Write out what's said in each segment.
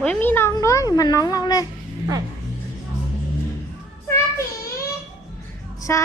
เฮ้ยมีน้องด้วยเหมันน้องเราเลยห้าปีใช่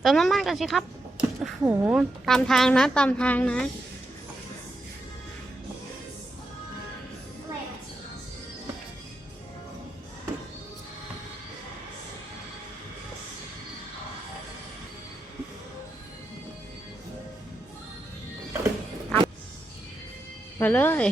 เติมน้ำมันก่อนสิครับ โอ้โห ตามทางนะ ตามทางนะไรอะมาเลย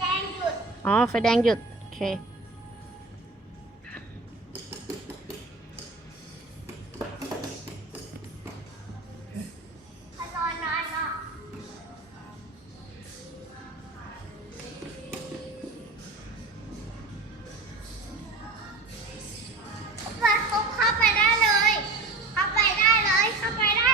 แดงหยุดอ๋อ ไฟแดงหยุด โอเค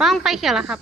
ป้องไฟเขียวแล้วครับ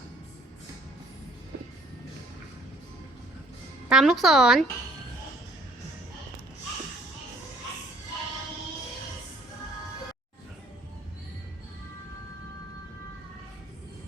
ตามลูกศร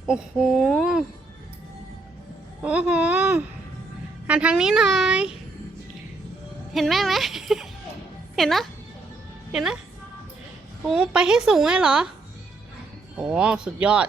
โอ้โห โอ้โห หันทางนี้หน่อย เห็นแม่ไหม เห็นนะ เห็นนะ โอ้ ไปให้สูงเลยเหรอ โอ้ สุดยอด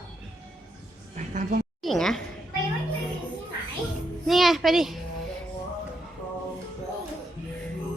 หญิงอะไปว่าจะอยู่ที่ไหนนี่ไงไปดิ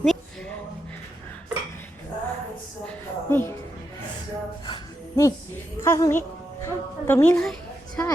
นี่ นี่ นี่ เข้าทางนี้ ตรงนี้เลย ใช่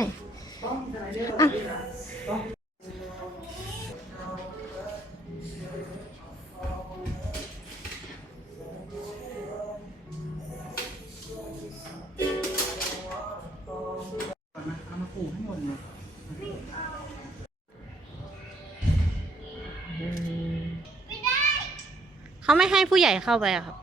เขาไม่ให้ผู้ใหญ่เข้าไปอะครับ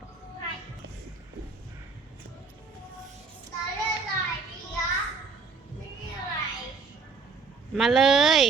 มาเลย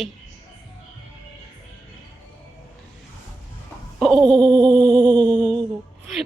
โอ้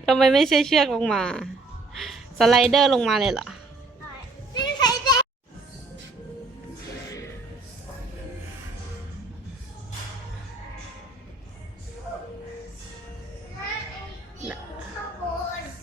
ทำไมไม่ใช่เชือกลงมา สไลเดอร์ลงมาเลยเหรอ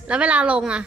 แล้วเวลาลงอะ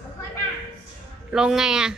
แล้วก็น่ะ ลงไงอะ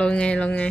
ลงไงลงไง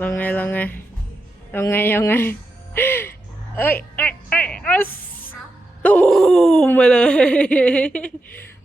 ลงไงลงไงลงไงลงไงเอ้ยเอ้ยเอ้ยเอ้ยตูมมาเลย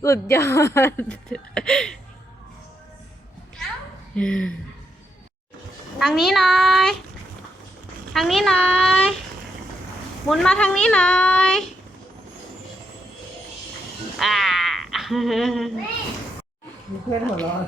สุดยอด ทางนี้หน่อย ทางนี้หน่อย หมุนมาทางนี้หน่อยอ่ามีเพื่อนหัวเราะ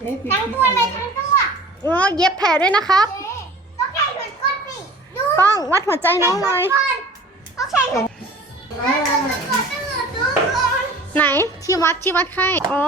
เอ๊ะพี่ทั้งตัวเลยทั้งตัวโอ้เย็บแผลด้วยนะครับเอ๊ะต้องใส่ถุงก้นสิดูต้องวัดหัวใจน้องหน่อยใส่ถุงก้นต้องใส่ถุงก้นต้องดูดูก่อน ไหนที่วัดที่วัดไข้อ๋อ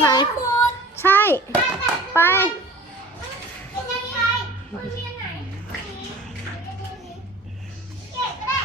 ไหนหมดใช่ ไปเป็นยังไงมันเป็นยังไงเก็บก็ได้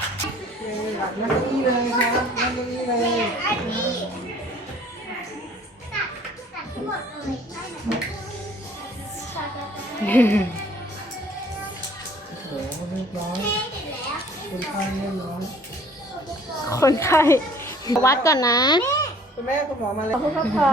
หลับนั่งเก้าอี้เลยครับนั่งเก้าอี้เลยเนี่ยอันนี้ตัดตัดทั้งหมดเลยได้ไหมตัดตัดตัดโอ้โหเรียบร้อยแม่เสร็จแล้วคุณไข้เรียบร้อยคนไข้ วัดก่อนนะ คุณแม่คุณหมอมาแล้วคุณหมอ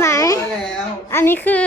ไหน มาแล้วอันนี้คือ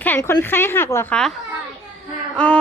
แขนคนไข้หักเหรอคะ อ๋อ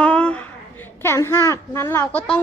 แขนหัก นั้นเราก็ต้อง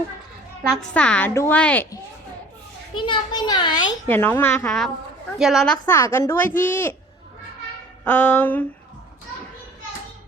รักษาด้วย พี่น้องไปไหน เดี๋ยวน้องมาครับ เดี๋ยวเรารักษากันด้วยที่ เอ่ม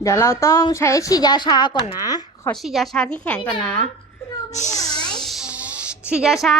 เดี๋ยวเราต้องใช้ฉีดยาชาก่อนนะ ขอฉีดยาชาที่แขนก่อนนะ พี่น้องไปไหน ฉีดยาชา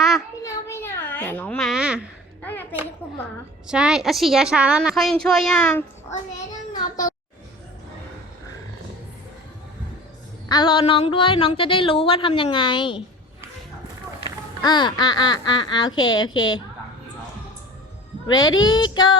เดี๋ยวน้องมาต้องจะเป็นคุณหมอ ใช่อาฉีดยาชาแล้วนะเขายังช่วยยังโอ้ยต้องนอนตรงอะรอน้องด้วยน้องจะได้รู้ว่าทำยังไง เอออะอะอะอะโอเค โอเค ready go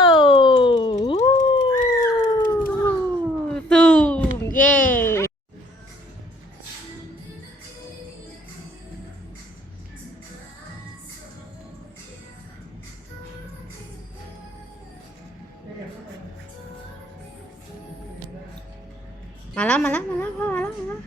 ตูมเย้ มาแล้วมาแล้วมาแล้วมาแล้วมาแล้ว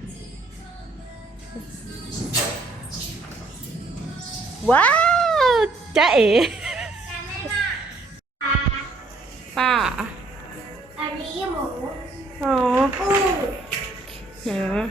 ว้าวจ้าเอ๋กันไม่มาอ่าป้าอันนี้หมูอ๋อกุ้งเหรอ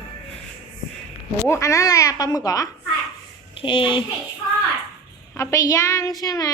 โหอันนั้นอะไรอะปลาหมึกเหรอผัดโอเคไข่ทอดเอาไปย่างใช่ไหม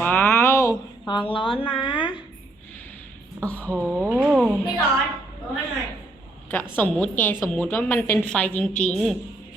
ว้าวลองร้อนนะ โอ้โห ไม่ร้อนร้อนหน่อย ก็สมมุติไงสมมุติว่ามันเป็นไฟจริง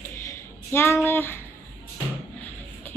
ๆ ย่างเลย โอเค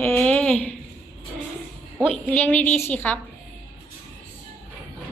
อุ้ยเลี้ยงดีๆสิครับ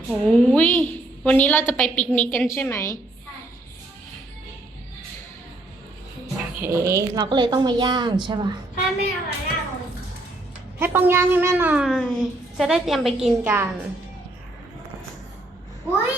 โอ้ยวันนี้เราจะไปปิกนิกกันใช่ไหมโอเค เราก็เลยต้องมาย่างใช่ป่ะถ้าไม่เอามาย่างเลยให้ป้องย่างให้แม่หน่อย จะได้เตรียมไปกินกัน อุ้ย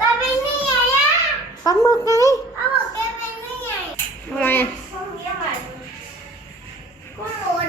ก็เป็นนี่ไงย่า ปลาหมึกไงเอาบอกแกเป็นนี่ไงทำไมอะพวกนี้อะไรกุ้งโดน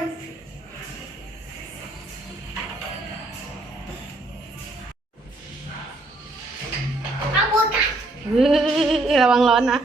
เอาบัวกัดเฮ้ยระวังร้อนนะ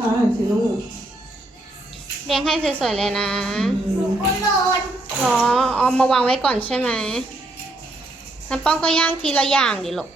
ช้าๆหน่อยสิลูกเลี้ยงให้สวยๆเลยนะหนูก็โดนเหรอเอามาวางไว้ก่อนใช่ไหมน้ำป้องก็ย่างทีละอย่างดิลูก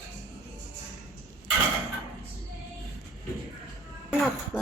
หมดเล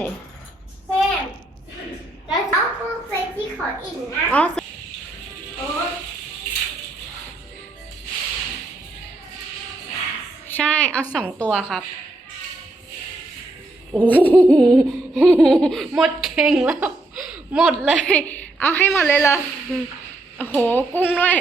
ยเพื่อนแล้วเอาพวกเฟซที่ขออีกนะอ๋อโอ้ใช่ เอาสองตัวครับ โอ้โหหมดเข่งแล้ว หมดเลย เอาให้หมดเลยเหรอโอ้โห กุ้งด้วย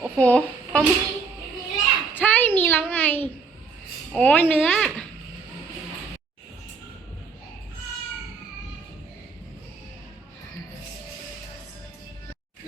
โอ้โหปลาหมึกนี่แหละใช่มีแล้วไง โอ้ยเนื้อ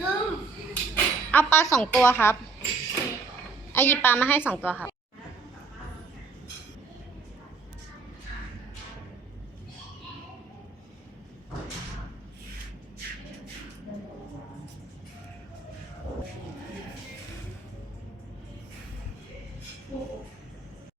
ลุงเอาปลาสองตัวครับเอาหยิบปลามาให้สองตัวครับ